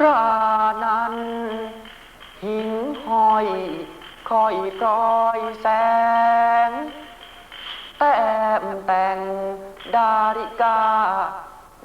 กรานั้น หิงห้อยคอยปลอยแสง แต้มแต่งดาริกา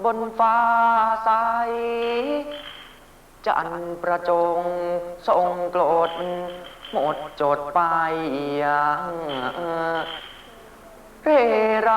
บนฟ้าใส จันประจงทรงโกรธหมดจดไปยังเรไร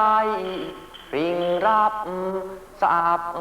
ริงรับ สับเอ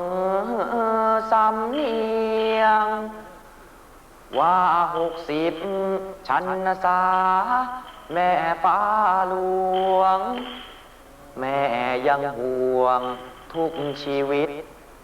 อสำเนียง ว่าหกสิบชันสา แม่ฟ้าหลวง แม่ยังห่วงทุกชีวิต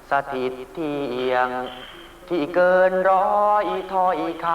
สถิตเที่ยง ที่เกินร้อยถ้อยค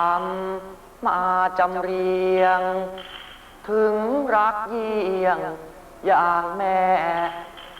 ำมาจำเรียง ถึงรักเยี่ยง อย่างแม่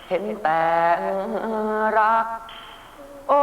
เห็นแต่รัก โอ้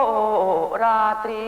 ราตรี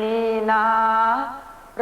นี่นา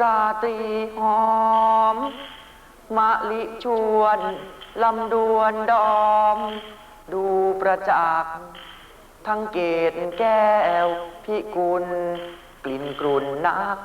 ราตรีหอม มะลิชวนลำดวนดอม ดูประจักษ์ทั้งเกตแก้วพิกุล กลิ่นกรุ่นนัก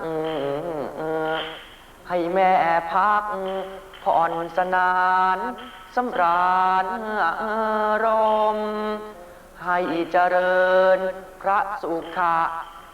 ให้แม่พัก ผ่อนสนานสำราญรม ให้เจริญพระสุขะ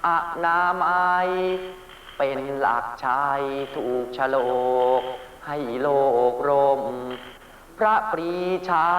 อานามัย เป็นหลักชัยถูกฉลก ให้โลกรม พระปรีชา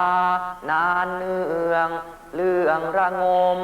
นานเนือง เรื่องระงม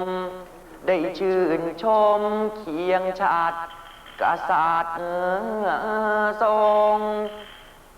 ได้ชื่นชมเคียงชัดกษัตริย์ทรง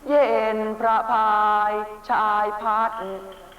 เย็นพระพายชายพัด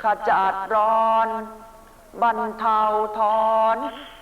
ขจัดร้อน บรรเทาถอน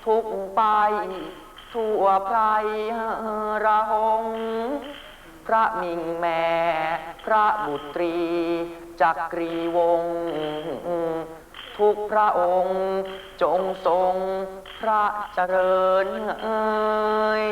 ทุกไป ทั่วไพรระหง พระมิงแม่ พระบุตรีจักรีวง ทุกพระองค์จงทรงพระเจริญเอ่ย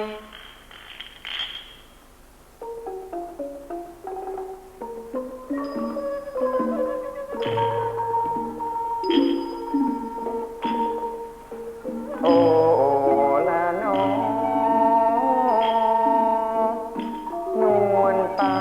ตา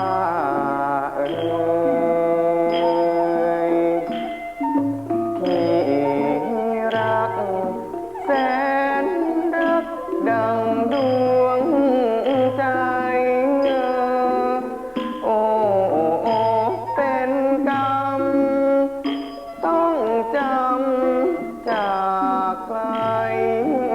เอ่ย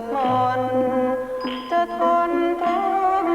ดมนจะทนทุกข์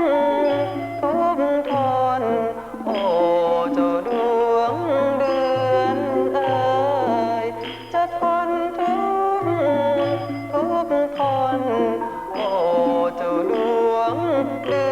ทุกข์ทน โอ้เจ้าดวงเดือนเอ่ยจะทนทุกข์ทุกข์ทน โอ้เจ้าดวงเดื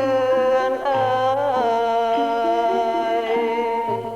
อนเอ่ย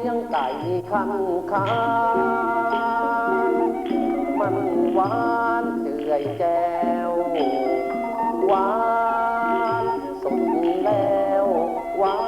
ยังไก่คันคามันหวาน อยแก้วหวานสุดแล้วหวา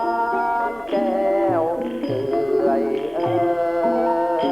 นแก้วเจือยเอ่ย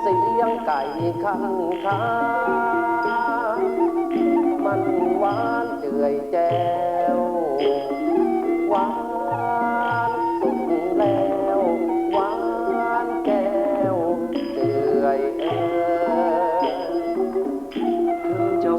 เสียงไก่ข้างทางมันหวานเจือยแจ้ว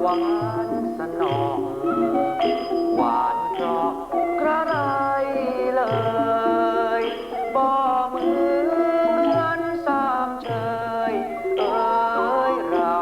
หวานสนอง หวานเพราะกระไรเลย บ่เหมือนสามเชยเอ้ยเรา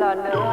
ละเนอ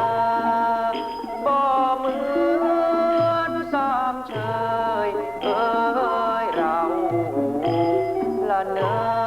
บ่เหมือนสามเชยเอ้ยเราละเนอ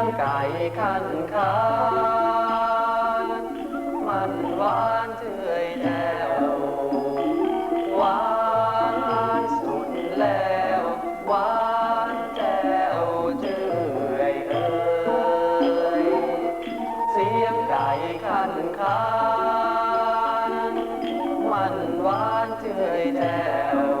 hoàn hoa tươi đẹp